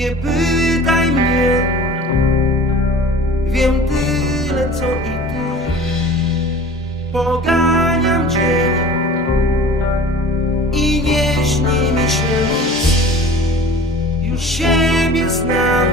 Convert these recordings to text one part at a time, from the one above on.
Nie pytaj mnie, wiem tyle co i ty. Poganiam cię i nie śni mi się. Już siebie znam,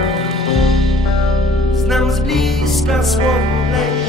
znam z bliska słowo lęk.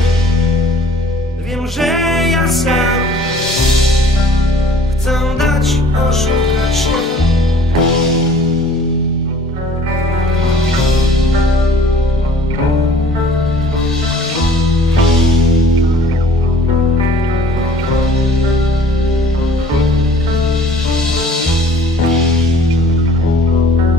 Wiem, że ja sam.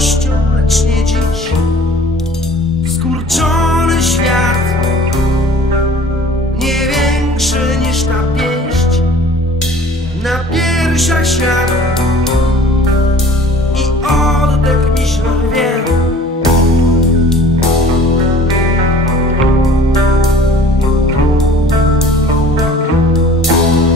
Christian, it's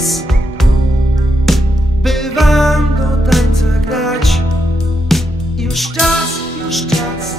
nas. Bywam do tańca grać. Już czas, już czas.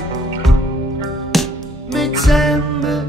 Myć zęby